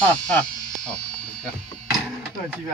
哈哈，好，没事，这这边。